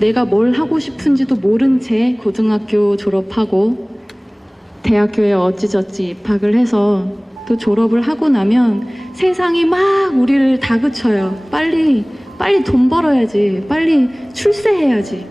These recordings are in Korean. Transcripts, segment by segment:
내가 뭘 하고 싶은지도 모른 채 고등학교 졸업하고 대학교에 어찌저찌 입학을 해서 또 졸업을 하고 나면 세상이 막 우리를 다그쳐요. 빨리, 빨리 돈 벌어야지. 빨리 출세해야지.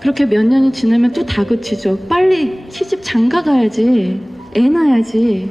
그렇게 몇 년이 지나면 또 다그치죠. 빨리 시집 장가 가야지. 애 낳아야지.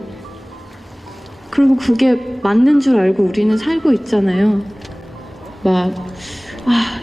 그리고 그게 맞는 줄 알고 우리는 살고 있잖아요. 막, 아,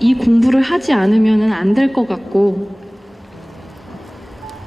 이 공부를 하지 않으면 안 될 것 같고,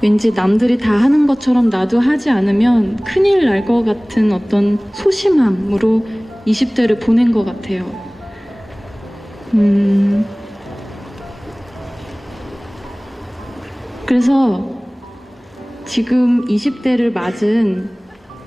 왠지 남들이 다 하는 것처럼 나도 하지 않으면 큰일 날 것 같은 어떤 소심함으로 20대를 보낸 것 같아요. 음, 그래서 지금 20대를 맞은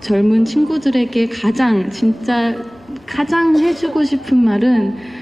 젊은 친구들에게 가장 진짜 가장 해주고 싶은 말은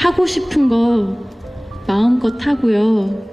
하고 싶은 거 마음껏 하고요.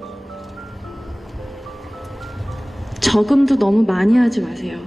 저금도 너무 많이 하지 마세요.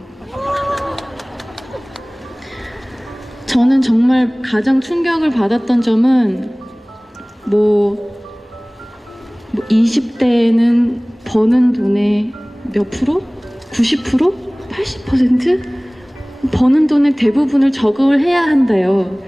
저는 정말 가장 충격을 받았던 점은 뭐, 뭐 20대에는 버는 돈의 몇 프로? 90%? 80%? 버는 돈의 대부분을 저금을 해야 한대요.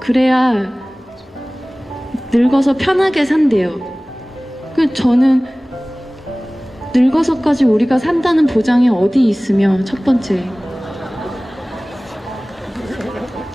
그래야 늙어서 편하게 산대요. 그 저는 늙어서까지 우리가 산다는 보장이 어디 있으며 첫 번째.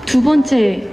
두 번째.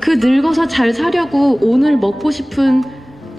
그 늙어서 잘 사려고 오늘 먹고 싶은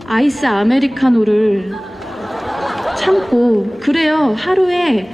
아이스 아메리카노를 참고 그래요. 하루에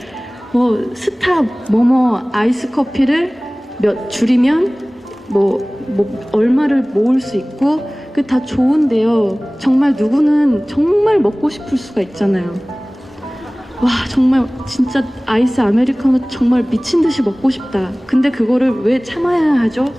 뭐 스타 뭐뭐 아이스 커피를 몇 줄이면 뭐, 뭐 얼마를 모을 수 있고 그 다 좋은데요. 정말 누구는 정말 먹고 싶을 수가 있잖아요. 와 정말 진짜 아이스 아메리카노 정말 미친 듯이 먹고 싶다. 근데 그거를 왜 참아야 하죠?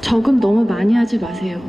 저금 너무 많이 하지 마세요.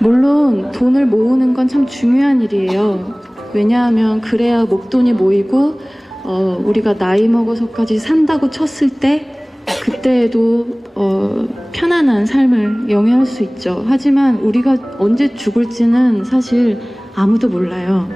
물론 돈을 모으는 건 참 중요한 일이에요. 왜냐하면 그래야 목돈이 모이고 어, 우리가 나이 먹어서까지 산다고 쳤을 때 그때에도 어, 편안한 삶을 영위할 수 있죠. 하지만 우리가 언제 죽을지는 사실 아무도 몰라요.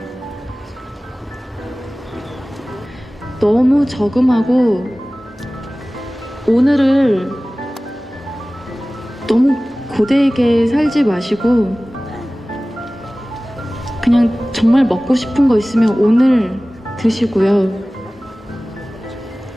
너무 저금하고 오늘을 너무 고되게 살지 마시고 그냥 정말 먹고 싶은 거 있으면 오늘 드시고요.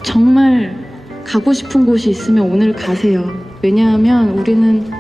정말 가고 싶은 곳이 있으면 오늘 가세요. 왜냐하면 우리는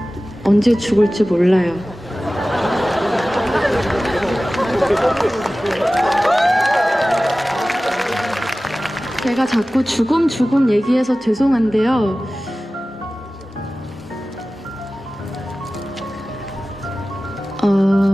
언제 죽을지 몰라요. 제가 자꾸 죽음 죽음 얘기해서 죄송한데요. 어,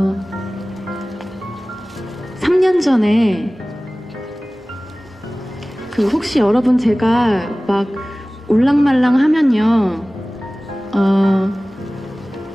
3년 전에 그 혹시 여러분 제가 막 울랑말랑 하면요, 어,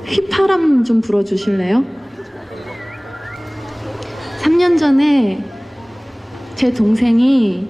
휘파람 좀 불어주실래요? 3년 전에 제 동생이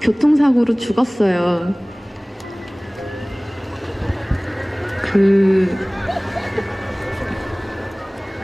교통사고로 죽었어요. 그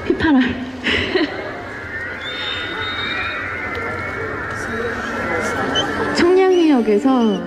휘파람. 청량리역에서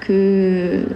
그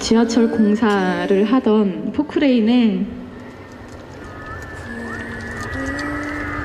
지하철 공사를 하던 포크레인에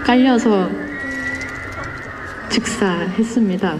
깔려서 즉사했습니다.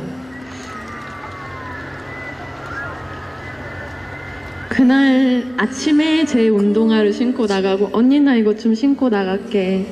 그날 아침에 제 운동화를 신고 나가고 언니 나 이거 좀 신고 나갈게.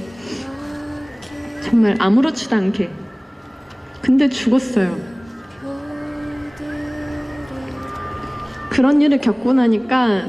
정말 아무렇지도 않게. 근데 죽었어요. 그런 일을 겪고 나니까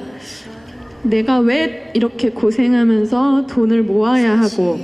내가 왜 이렇게 고생하면서 돈을 모아야 하고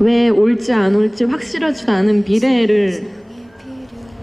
왜 올지 안 올지 확실하지도 않은 미래를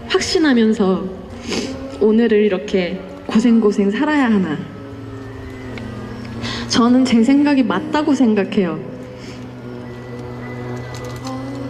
확신하면서 오늘을 이렇게 고생고생 살아야 하나. 저는 제 생각이 맞다고 생각해요.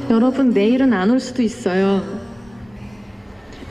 여러분, 내일은 안 올 수도 있어요.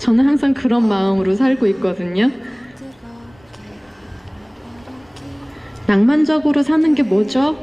저는 항상 그런 마음으로 살고 있거든요. 낭만적으로 사는 게 뭐죠?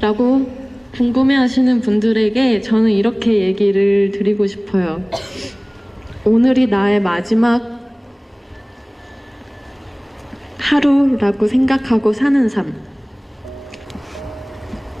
라고 궁금해 하시는 분들에게 저는 이렇게 얘기를 드리고 싶어요. 오늘이 나의 마지막 하루라고 생각하고 사는 삶.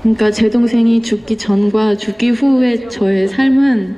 그러니까 제 동생이 죽기 전과 죽기 후의 저의 삶은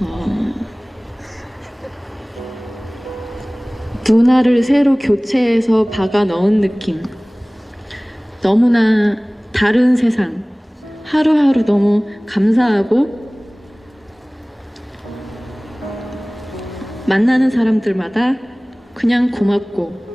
어, 눈알을 새로 교체해서 박아 넣은 느낌. 너무나 다른 세상. 하루하루 너무 감사하고 만나는 사람들마다 그냥 고맙고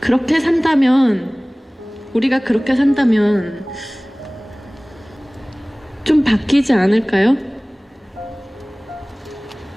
그렇게 산다면 우리가 그렇게 산다면 좀 바뀌지 않을까요?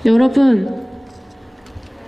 여러분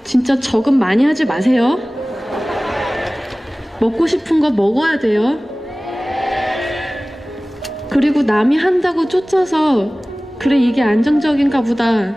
진짜 적응 많이 하지 마세요. 먹고 싶은 거 먹어야 돼요. 그리고 남이 한다고 쫓아서 그래 이게 안정적인가 보다.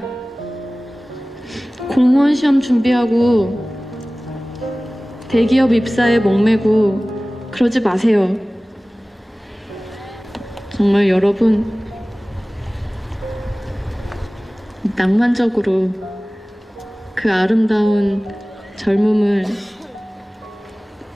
공무원 시험 준비하고 대기업 입사에 목매고 그러지 마세요. 정말 여러분 낭만적으로 그 아름다운 젊음을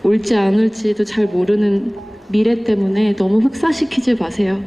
올지 안 올지도 잘 모르는 미래 때문에 너무 흑사시키지 마세요.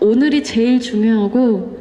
오늘이 제일 중요하고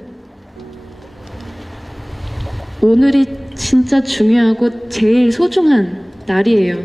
오늘이 진짜 중요하고 제일 소중한 날이에요.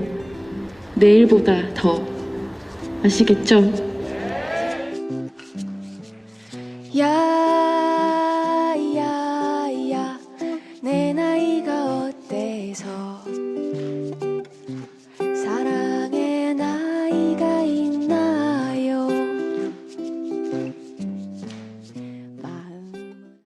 내일보다 더 아시겠죠? 야